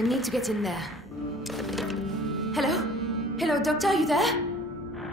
I need to get in there. Hello? Hello, Doctor, are you there?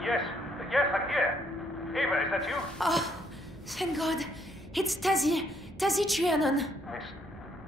Yes, yes, I'm here. Ava, is that you? Oh, thank God. It's Tasi. Tasi Trianon. Miss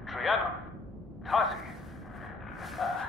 Trianon? Tasi. Uh,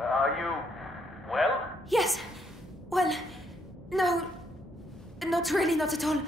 are you well? Yes. Well, no. Not really, not at all.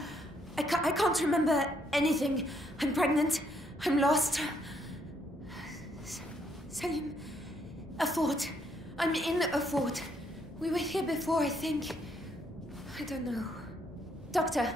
I, ca- I can't remember anything. I'm pregnant. I'm lost. Salim. A fort. I'm in a fort. We were here before, I think. I don't know. Doctor,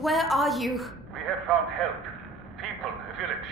where are you? We have found help. People, a village.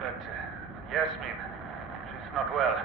But uh, Yasmin, she's not well.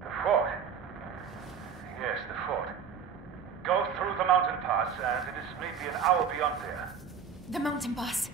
The fort. Yes, the fort. Go through the mountain pass, and it is maybe an hour beyond there. The mountain pass.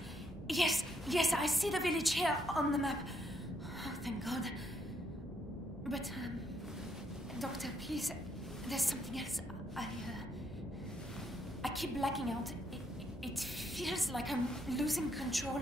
Yes, yes, I see the village here on the map. Oh, thank God. But, um, Doctor, please, there's something else. I, uh, I keep blacking out. It, it, it feels like I'm losing control.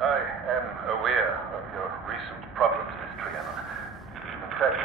I am aware of your recent problems, Miss Triana. In fact,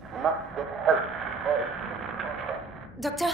you must get help. Doctor,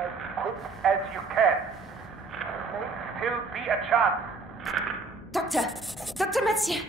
as quick as you can. There may still be a chance. Doctor, Doctor Mathieu.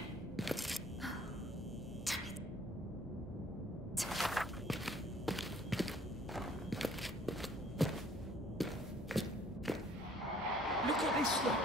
Look at this lot.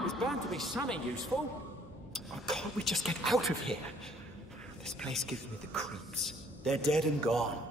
There's bound to be something useful. Oh, can't we just get out of here? This place gives me the creeps. They're dead and gone.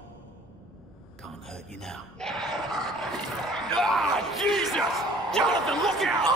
Can't hurt you now. Ah, Jesus! Jonathan, look out! The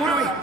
We...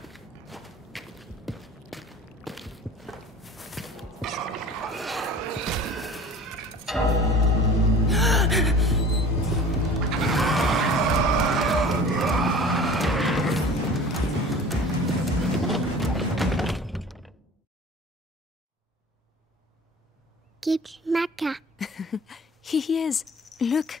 He is. Look.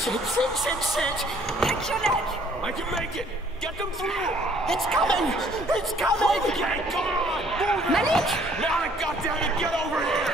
Sit, sit, sit, sit. Fix your neck. I can make it. Get them through. It's coming. It's coming. Okay, come on. Move it. Malik. Malik, goddamn it, get over here.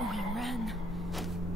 We ran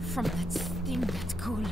from that thing that cool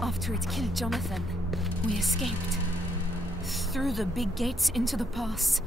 after it killed Jonathan. We escaped. Through the big gates into the pass.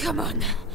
Come on.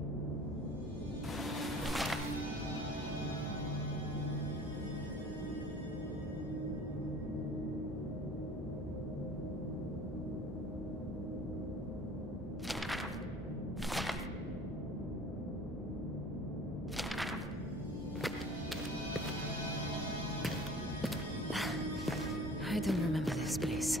this place.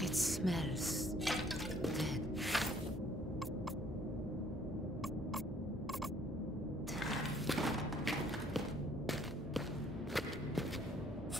It smells dead.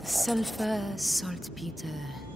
Sulfur, saltpeter,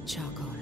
charcoal.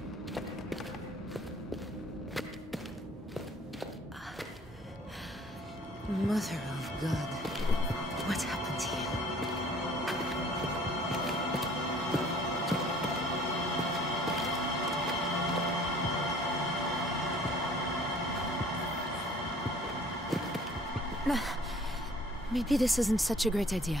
Maybe this isn't such a great idea.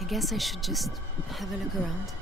I guess I should just have a look around.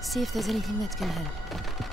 See if there's anything that can help.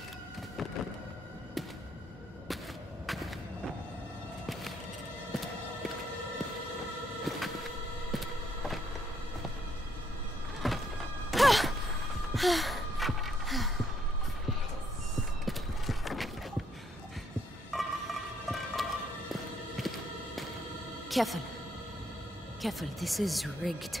Careful, this is rigged.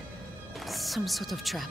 Some sort of trap.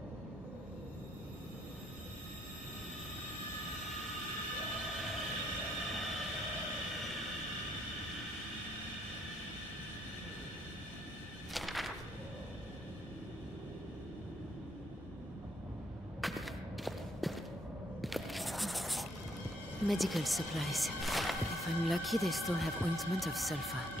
Medical supplies. If I'm lucky, they still have ointment of sulfur.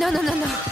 No, no, no, no.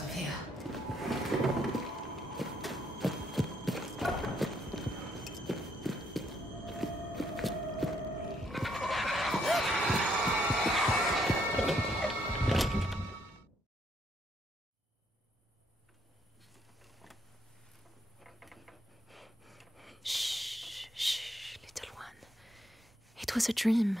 Was a dream.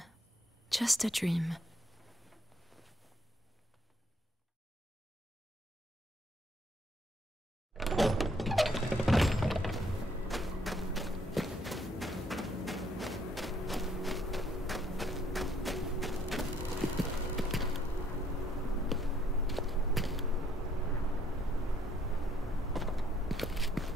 Just a dream.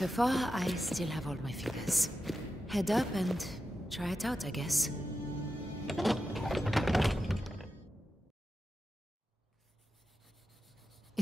So far, I still have all my fingers. Head up and try it out, I guess.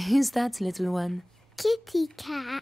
Who's that little one? Kitty cat.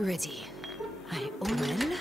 Ready. I open.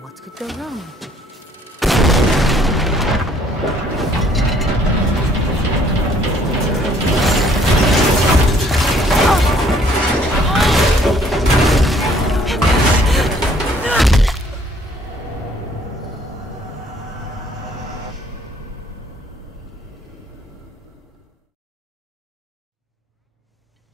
What could go wrong?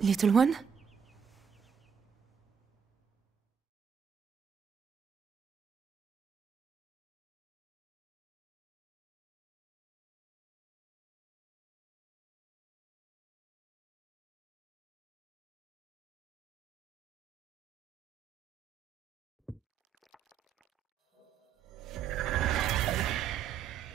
Little one?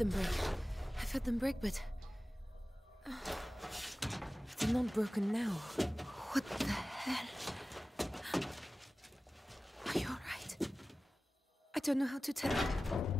Them break. I felt them break, but. Uh, they're not broken now. What the hell? Are you alright? I don't know how to tell.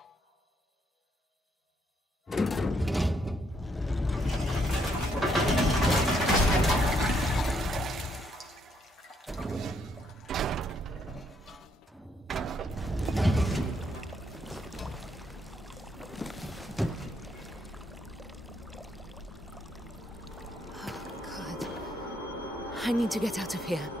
Need to get out of here.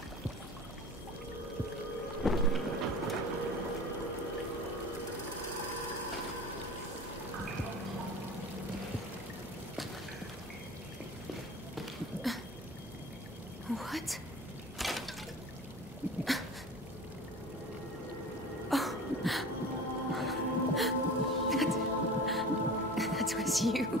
You.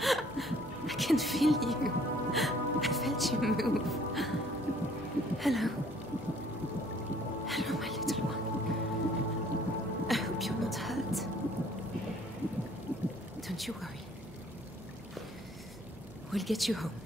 I can feel you. I felt you move. Hello. Hello, my little one. I hope you're not hurt. Don't you worry. We'll get you home.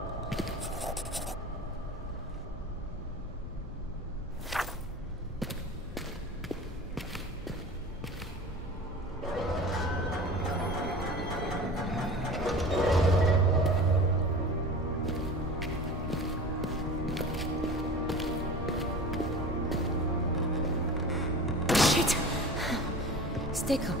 Stay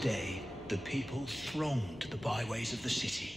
that day, the people thronged the byways of the city.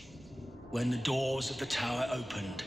When the doors of the tower opened,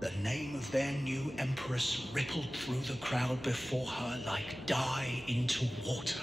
the name of their new empress rippled through the crowd before her like dye into water.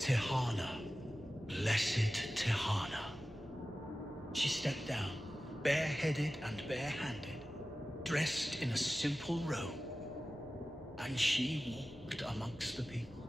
Tihana, blessed Tihana. She stepped down, bareheaded and barehanded, dressed in a simple robe, and she walked amongst the people.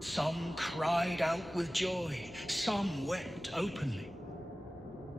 Some cried out with joy, some wept openly.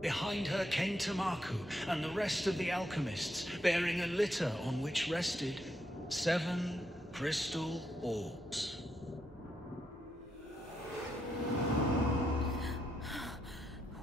Behind her came Tamaku and the rest of the alchemists, bearing a litter on which rested seven crystal orbs.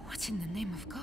What in the name of God?